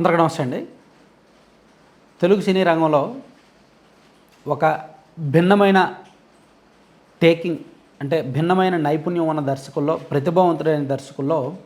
అందరికీ నమస్తే అండి. తెలుగు సినీ రంగంలో ఒక భిన్నమైన టేకింగ్ అంటే భిన్నమైన నైపుణ్యం ఉన్న దర్శకుల్లో ప్రతిభావంతుడైన దర్శకుల్లో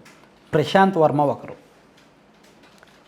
ప్రశాంత్ వర్మ ఒకరు.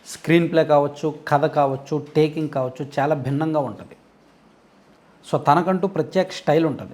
స్క్రీన్ ప్లే కావచ్చు కథ కావచ్చు టేకింగ్ కావచ్చు చాలా భిన్నంగా ఉంటుంది. సో తనకంటూ ప్రత్యేక స్టైల్ ఉంటుంది.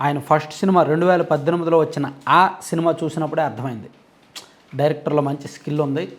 ఆయన ఫస్ట్ సినిమా రెండు వేల పద్దెనిమిదిలో వచ్చిన ఆ సినిమా చూసినప్పుడే అర్థమైంది. డైరెక్టర్లో మంచి స్కిల్ ఉంది.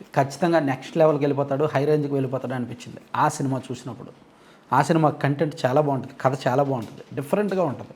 ఖచ్చితంగా నెక్స్ట్ లెవెల్కి వెళ్ళిపోతాడు హై రేంజ్కి వెళ్ళిపోతాడు అనిపించింది. ఆ సినిమా చూసినప్పుడు. ఆ సినిమా కంటెంట్ చాలా బాగుంటుంది కథ చాలా బాగుంటుంది డిఫరెంట్గా ఉంటుంది.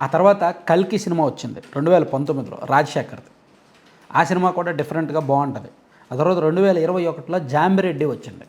ఆ తర్వాత కల్కి సినిమా వచ్చింది రెండు వేల పంతొమ్మిదిలో రాజశేఖర్ది. ఆ సినిమా కూడా డిఫరెంట్గా బాగుంటుంది. ఆ తర్వాత రెండు వేల ఇరవై ఒకటిలో జాంబిరెడ్డి వచ్చింది.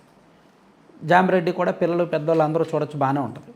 జాంబిరెడ్డి కూడా పిల్లలు పెద్దవాళ్ళు అందరూ చూడొచ్చు బాగానే ఉంటుంది.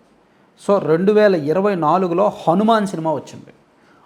సో రెండు వేల ఇరవై నాలుగులో హనుమాన్ సినిమా వచ్చింది.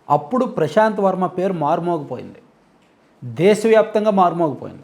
అప్పుడు ప్రశాంత్ వర్మ పేరు మారుమోగిపోయింది. దేశవ్యాప్తంగా మారుమోగిపోయింది.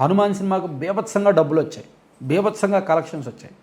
హనుమాన్ సినిమాకు బీభత్సంగా డబ్బులు వచ్చాయి. బీభత్సంగా కలెక్షన్స్ వచ్చాయి.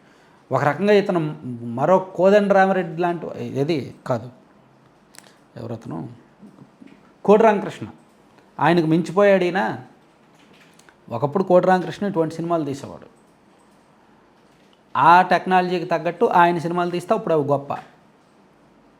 ఒక రకంగా ఇతను మరో కోదండ రామరెడ్డి లాంటి ఏది కాదు. ఎవరతను కోటి రామకృష్ణ. ఆయనకు మించిపోయాడు ఈయన. ఒకప్పుడు కోటి రామకృష్ణ ఇటువంటి సినిమాలు తీసేవాడు. ఆ టెక్నాలజీకి తగ్గట్టు ఆయన సినిమాలు తీస్తే అప్పుడు అవి గొప్ప.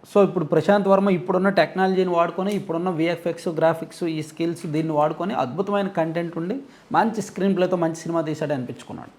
సో ఇప్పుడు ప్రశాంత్ వర్మ ఇప్పుడున్న టెక్నాలజీని వాడుకొని ఇప్పుడున్న విఎఫ్ఎక్స్ గ్రాఫిక్స్ ఈ స్కిల్స్ దీన్ని వాడుకొని అద్భుతమైన కంటెంట్ ఉండి మంచి స్క్రీన్ ప్లేతో మంచి సినిమా తీశాడు అనిపించుకున్నాడు.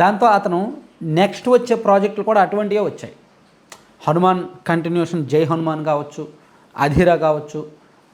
దాంతో అతను నెక్స్ట్ వచ్చే ప్రాజెక్టులు కూడా అటువంటివే వచ్చాయి. హనుమాన్ కంటిన్యూషన్ జై హనుమాన్ కావచ్చు అధిరా కావచ్చు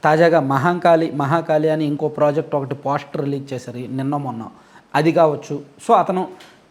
తాజాగా మహాకాళి మహాకాళి అని ఇంకో ప్రాజెక్ట్ ఒకటి పోస్టర్ రిలీజ్ చేశారు నిన్న మొన్న. అది కావచ్చు. సో అతను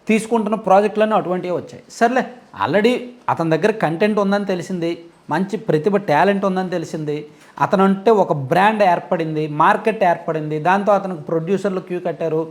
తీసుకుంటున్న ప్రాజెక్టులన్నీ అటువంటివే వచ్చాయి. సర్లే ఆల్రెడీ అతని దగ్గర కంటెంట్ ఉందని తెలిసింది. మంచి ప్రతిభ టాలెంట్ ఉందని తెలిసింది. అతను అంటే ఒక బ్రాండ్ ఏర్పడింది మార్కెట్ ఏర్పడింది. దాంతో అతనికి ప్రొడ్యూసర్లు క్యూ కట్టారు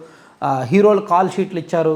హీరోలు కాల్ షీట్లు ఇచ్చారు.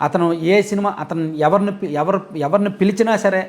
అతను ఏ సినిమా అతను ఎవరిని ఎవరు ఎవరిని పిలిచినా సరే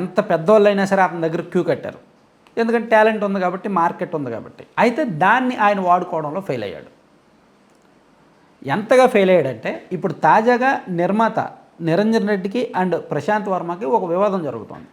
ఎంత పెద్దవాళ్ళైనా సరే అతని దగ్గర క్యూ కట్టారు. ఎందుకంటే టాలెంట్ ఉంది కాబట్టి మార్కెట్ ఉంది కాబట్టి. అయితే దాన్ని ఆయన వాడుకోవడంలో ఫెయిల్ అయ్యాడు. ఎంతగా ఫెయిల్ అయ్యాడంటే ఇప్పుడు తాజాగా నిర్మాత నిరంజన్ రెడ్డికి అండ్ ప్రశాంత్ వర్మకి ఒక వివాదం జరుగుతోంది.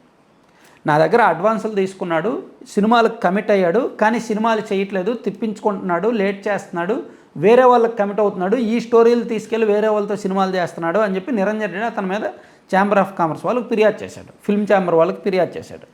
నా దగ్గర అడ్వాన్సులు తీసుకున్నాడు సినిమాలకు కమిట్ అయ్యాడు కానీ సినిమాలు చేయట్లేదు తిప్పించుకుంటున్నాడు లేట్ చేస్తున్నాడు వేరే వాళ్ళకి కమిట్ అవుతున్నాడు ఈ స్టోరీలు తీసుకెళ్ళి వేరే వాళ్ళతో సినిమాలు చేస్తున్నాడు అని చెప్పి నిరంజన్ రెడ్డి అతని మీద ఛాంబర్ ఆఫ్ కామర్స్ వాళ్ళకి ఫిర్యాదు చేశాడు ఫిల్మ్ ఛాంబర్ వాళ్ళకి ఫిర్యాదు చేశాడు.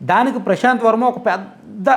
దానికి ప్రశాంత్ వర్మ ఒక పెద్ద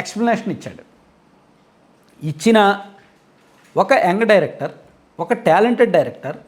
ఎక్స్ప్లెనేషన్ ఇచ్చాడు. ఇచ్చిన ఒక యంగ్ డైరెక్టర్ ఒక టాలెంటెడ్ డైరెక్టర్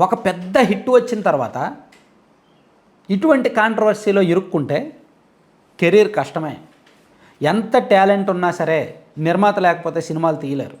ఒక పెద్ద హిట్ వచ్చిన తర్వాత ఇటువంటి కాంట్రవర్సీలో ఇరుక్కుంటే కెరీర్ కష్టమే. ఎంత టాలెంట్ ఉన్నా సరే నిర్మాత లేకపోతే సినిమాలు తీయలేరు.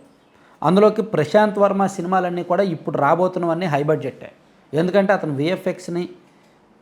అందులోకి ప్రశాంత్ వర్మ సినిమాలన్నీ కూడా ఇప్పుడు రాబోతున్నవన్నీ హై బడ్జెట్టే ఎందుకంటే అతను విఎఫ్ఎక్స్ని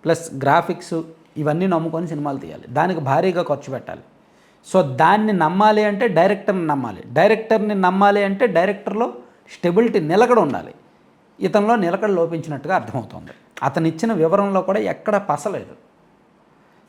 ప్లస్ గ్రాఫిక్స్ ఇవన్నీ నమ్ముకొని సినిమాలు తీయాలి. దానికి భారీగా ఖర్చు పెట్టాలి. సో దాన్ని నమ్మాలి అంటే డైరెక్టర్ని నమ్మాలి. డైరెక్టర్ని నమ్మాలి అంటే డైరెక్టర్లో స్టెబిలిటీ నిలకడ ఉండాలి. ఇతనిలో నిలకడ లోపించినట్టుగా అర్థమవుతుంది. అతను ఇచ్చిన వివరంలో కూడా ఎక్కడ పసలేదు.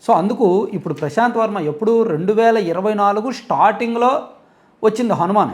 సో అందుకు ఇప్పుడు ప్రశాంత్ వర్మ ఎప్పుడు రెండు వేల ఇరవై నాలుగు స్టార్టింగ్లో వచ్చింది హనుమాన్.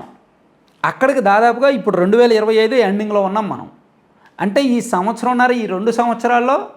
అక్కడికి దాదాపుగా ఇప్పుడు రెండు వేల ఇరవై ఐదు ఎండింగ్లో ఉన్నాం మనం. అంటే ఈ సంవత్సరంన్నర ఈ రెండు సంవత్సరాల్లో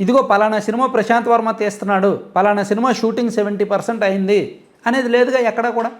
ఇదిగో పలానా సినిమా ప్రశాంత్ వర్మ తీస్తున్నాడు పలానా సినిమా షూటింగ్ సెవెంటీ పర్సెంట్ అయింది అనేది లేదుగా ఎక్కడా కూడా.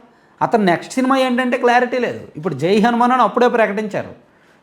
అతను నెక్స్ట్ సినిమా ఏంటంటే క్లారిటీ లేదు. ఇప్పుడు జై హనుమాన్ అని అప్పుడే ప్రకటించారు.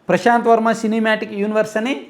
ప్రశాంత్ వర్మ సినిమాటిక్ యూనివర్స్ అని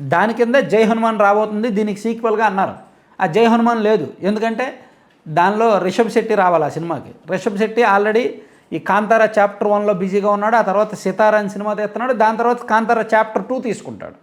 దాని కింద జై హనుమాన్ రాబోతుంది దీనికి సీక్వెల్గా అన్నారు. ఆ జై హనుమాన్ లేదు. ఎందుకంటే దానిలో రిషబ్ శెట్టి రావాలి ఆ సినిమాకి. రిషబ్ శెట్టి ఆల్రెడీ ఈ కాంతారా చాప్టర్ వన్లో బిజీగా ఉన్నాడు ఆ తర్వాత సితారా అని సినిమా తీస్తున్నాడు దాని తర్వాత కాంతారా చాప్టర్ టూ తీసుకుంటాడు.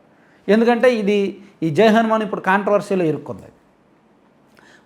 ఎందుకంటే ఇది ఈ జై హనుమాన్ ఇప్పుడు కాంట్రవర్సీలో ఇరుక్కుంది.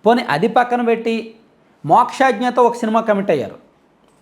పోనీ అది పక్కన పెట్టి మోక్షాజ్ఞతో ఒక సినిమా కమిట్ అయ్యారు.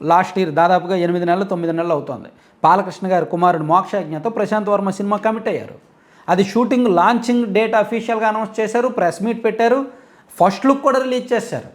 లాస్ట్ ఇయర్ దాదాపుగా ఎనిమిది నెలలు తొమ్మిది నెలలు అవుతుంది. బాలకృష్ణ గారి కుమారుడు మోక్షాజ్ఞతో ప్రశాంత్ వర్మ సినిమా కమిట్ అయ్యారు. అది షూటింగ్ లాంచింగ్ డేట్ అఫీషియల్గా అనౌన్స్ చేశారు ప్రెస్ మీట్ పెట్టారు ఫస్ట్ లుక్ కూడా రిలీజ్ చేశారు.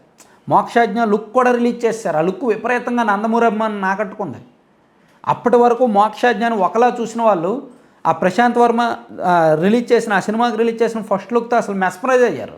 మోక్షాజ్ఞ లుక్ కూడా రిలీజ్ చేశారు. ఆ లుక్ విపరీతంగా నందమూరి అభిమాని నాకట్టుకుంది. అప్పటి వరకు మోక్షాజ్ఞాన్ని ఒకలా చూసిన వాళ్ళు ఆ ప్రశాంత్ వర్మ రిలీజ్ చేసిన ఆ సినిమాకి రిలీజ్ చేసిన ఫస్ట్ లుక్తో అసలు మెస్మరైజ్ అయ్యారు.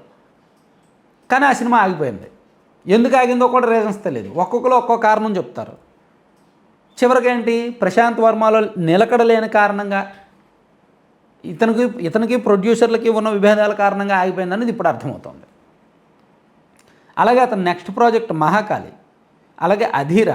కానీ ఆ సినిమా ఆగిపోయింది. ఎందుకు ఆగిందో కూడా రీజన్స్ తెలియదు ఒక్కొక్కరు ఒక్కో కారణం చెప్తారు. చివరికి ఏంటి? ప్రశాంత్ వర్మలో నిలకడలేని కారణంగా ఇతనికి ఇతనికి ప్రొడ్యూసర్లకి ఉన్న విభేదాల కారణంగా ఆగిపోయిందనేది ఇప్పుడు అర్థమవుతుంది. అలాగే అతను నెక్స్ట్ ప్రాజెక్ట్ మహాకాళి అలాగే అధీర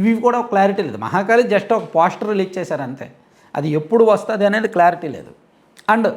ఇవి కూడా ఒక క్లారిటీ లేదు. మహాకాళి జస్ట్ ఒక పోస్టర్ రిలీజ్ చేశారు అంతే. అది ఎప్పుడు వస్తుంది అనేది క్లారిటీ లేదు. అండ్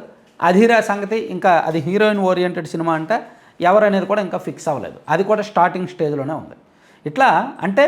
అధీరా సంగతి ఇంకా అది హీరోయిన్ ఓరియంటెడ్ సినిమా అంటే ఎవరు అనేది కూడా ఇంకా ఫిక్స్ అవ్వలేదు. అది కూడా స్టార్టింగ్ స్టేజ్లోనే ఉంది. ఇట్లా అంటే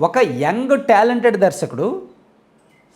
ఒక యంగ్ టాలెంటెడ్ దర్శకుడు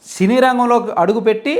సినీ రంగంలోకి అడుగుపెట్టి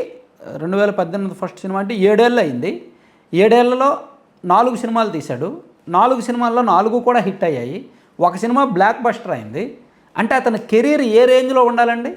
రెండు వేల పద్దెనిమిది ఫస్ట్ సినిమా అంటే ఏడేళ్ళు అయింది. ఏడేళ్ళలో నాలుగు సినిమాలు తీశాడు. నాలుగు సినిమాల్లో నాలుగు కూడా హిట్ అయ్యాయి. ఒక సినిమా బ్లాక్ బస్టర్ అయింది. అంటే అతని కెరీర్ ఏ రేంజ్లో ఉండాలండి?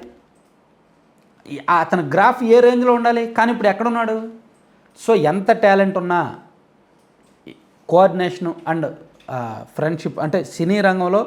అతని గ్రాఫ్ ఏ రేంజ్లో ఉండాలి? కానీ ఇప్పుడు ఎక్కడున్నాడు? సో ఎంత టాలెంట్ ఉన్నా కోఆర్డినేషను అండ్ ఫ్రెండ్షిప్ అంటే సినీ రంగంలో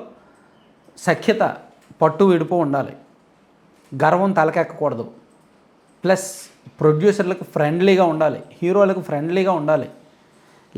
సఖ్యత పట్టు విడుపు ఉండాలి. గర్వం తలకెక్కకూడదు. ప్లస్ ప్రొడ్యూసర్లకు ఫ్రెండ్లీగా ఉండాలి హీరోలకు ఫ్రెండ్లీగా ఉండాలి.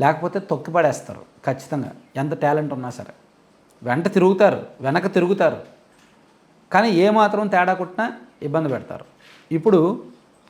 లేకపోతే తొక్కిపడేస్తారు ఖచ్చితంగా. ఎంత టాలెంట్ ఉన్నా సరే. వెంట తిరుగుతారు వెనక తిరుగుతారు. కానీ ఏమాత్రం తేడా కొట్టినా ఇబ్బంది పెడతారు. ఇప్పుడు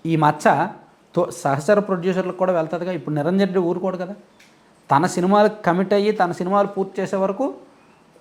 ఈ మచ్చ తో సహచర ప్రొడ్యూసర్లకు కూడా వెళ్తుందిగా. ఇప్పుడు నిరంజన్ రెడ్డి ఊరుకోడు కదా. తన సినిమాలకు కమిట్ అయ్యి తన సినిమాలు పూర్తి చేసే వరకు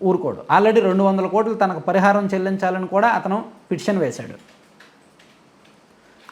ఊరుకోడు. ఆల్రెడీ రెండు వందల కోట్లు తనకు పరిహారం చెల్లించాలని కూడా అతను పిటిషన్ వేశాడు.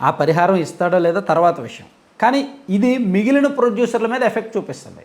ఆ పరిహారం ఇస్తాడో లేదో తర్వాత విషయం. కానీ ఇది మిగిలిన ప్రొడ్యూసర్ల మీద ఎఫెక్ట్ చూపిస్తుంది.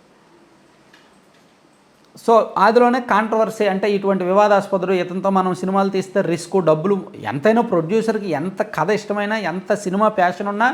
సో అదిలోనే కాంట్రవర్సీ అంటే ఇటువంటి వివాదాస్పదులు ఇతనితో మనం సినిమాలు తీస్తే రిస్క్ డబ్బులు ఎంతైనా ప్రొడ్యూసర్కి ఎంత కథ ఇష్టమైనా ఎంత సినిమా ప్యాషన్ ఉన్నా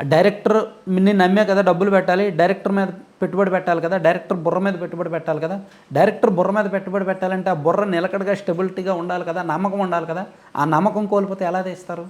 డైరెక్టర్ నిన్ను నమ్మే కదా డబ్బులు పెట్టాలి డైరెక్టర్ మీద పెట్టుబడి పెట్టాలి కదా డైరెక్టర్ బుర్ర మీద పెట్టుబడి పెట్టాలి కదా డైరెక్టర్ బుర్ర మీద పెట్టుబడి పెట్టాలంటే ఆ బుర్ర నిలకడగా స్టెబిలిటీగా ఉండాలి కదా నమ్మకం ఉండాలి కదా ఆ నమ్మకం కోల్పోతే ఎలా తీస్తారు?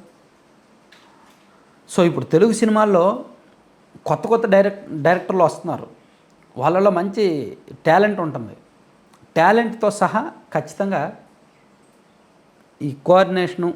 సో ఇప్పుడు తెలుగు సినిమాల్లో కొత్త కొత్త డైరెక్ట్ డైరెక్టర్లు వస్తున్నారు. వాళ్ళలో మంచి టాలెంట్ ఉంటుంది. టాలెంట్తో సహా ఖచ్చితంగా ఈ కోఆర్డినేషను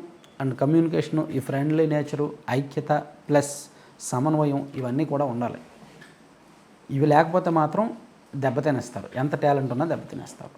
అండ్ కమ్యూనికేషను ఈ ఫ్రెండ్లీ నేచరు ఐక్యత ప్లస్ సమన్వయం ఇవన్నీ కూడా ఉండాలి. ఇవి లేకపోతే మాత్రం దెబ్బతినేస్తారు ఎంత టాలెంట్ ఉన్నా దెబ్బతినేస్తారు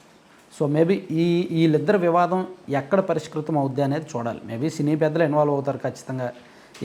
సో మేబీ ఈ వీళ్ళిద్దరు వివాదం ఎక్కడ పరిష్కృతం అవుద్ది అనేది చూడాలి. మేబీ సినీ పెద్దలు ఇన్వాల్వ్ అవుతారు ఖచ్చితంగా.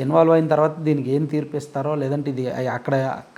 ఇన్వాల్వ్ అయిన తర్వాత దీనికి ఏం తీర్పిస్తారో లేదంటే ఇది అక్కడ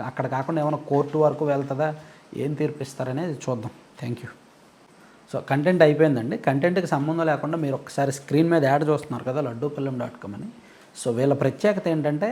అక్కడ కాకుండా ఏమైనా కోర్టు వరకు వెళ్తుందా ఏం తీర్పిస్తారనేది చూద్దాం. థ్యాంక్ యూ సో కంటెంట్ అయిపోయిందండి. కంటెంట్కి సంబంధం లేకుండా మీరు ఒకసారి స్క్రీన్ మీద యాడ్ చూస్తున్నారు కదా లడ్డూపల్లెం డాట్ కామ్ అని. సో వీళ్ళ ప్రత్యేకత ఏంటంటే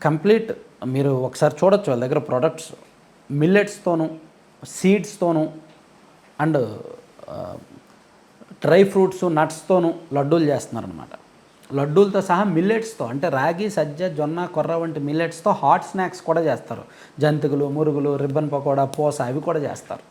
కంప్లీట్ మీరు ఒకసారి చూడొచ్చు వాళ్ళ దగ్గర ప్రొడక్ట్స్ మిల్లెట్స్తోను సీడ్స్తోను అండ్ డ్రై ఫ్రూట్స్ నట్స్తోను లడ్డూలు చేస్తున్నారనమాట లడ్డూలతో సహా మిల్లెట్స్తో అంటే రాగి సజ్జ జొన్న కొర్ర వంటి మిల్లెట్స్తో హాట్ స్నాక్స్ కూడా చేస్తారు. జంతికలు మురుగులు రిబ్బన్ పకోడా పోస అవి కూడా చేస్తారు.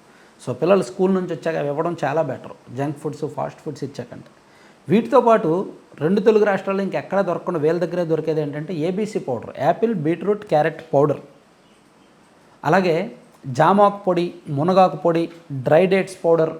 సో పిల్లలు స్కూల్ నుంచి వచ్చాక అవి ఇవ్వడం చాలా better. Junk foods fast foods ఇచ్చాకంటే. వీటితో పాటు రెండు తెలుగు రాష్ట్రాల్లో ఇంకెక్కడ దొరకకుండా వీళ్ళ దగ్గరే దొరికేది ఏంటంటే ABC powder apple beetroot carrot powder. అలాగే జామాకు పొడి మునగాకు పొడి dry dates powder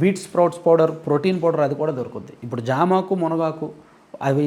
wheat sprouts powder protein powder అది కూడా దొరుకుద్ది. ఇప్పుడు జామాకు మునగాకు అవి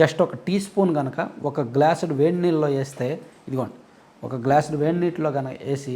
జస్ట్ ఒక టీ స్పూన్ కనుక ఒక గ్లాసుడు వేడి నీళ్ళలో వేస్తే ఇదిగోండి ఒక గ్లాసుడు వేడి నీటిలో కనుక వేసి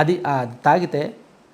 అది తాగితే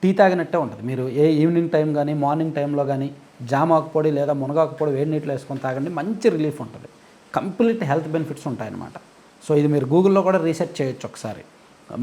టీ తాగినట్టే ఉంటుంది. మీరు ఏ ఈవినింగ్ టైం కానీ మార్నింగ్ టైంలో కానీ జామాకు పొడి లేదా మునగాకు పొడి వేడి నీటిలో వేసుకొని తాగండి మంచి రిలీఫ్ ఉంటుంది. కంప్లీట్ హెల్త్ బెనిఫిట్స్ ఉంటాయన్నమాట. సో ఇది మీరు గూగుల్లో కూడా రీసెర్చ్ చేయొచ్చు ఒకసారి.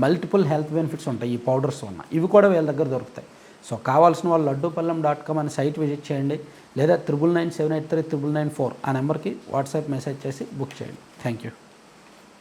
మల్టిపుల్ హెల్త్ బెనిఫిట్స్ ఉంటాయి ఈ పౌడర్స్ ఉన్న ఇవి కూడా వీళ్ళ దగ్గర దొరుకుతాయి. సో కావాల్సిన వాళ్ళు లడ్డూపల్లం డాట్ కామ్ అనే సైట్ విజిట్ చేయండి. లేదా triple nine seven eight three triple nine four ఆ నెంబర్కి వాట్సాప్ మెసేజ్ చేసి బుక్ చేయండి. Thank you.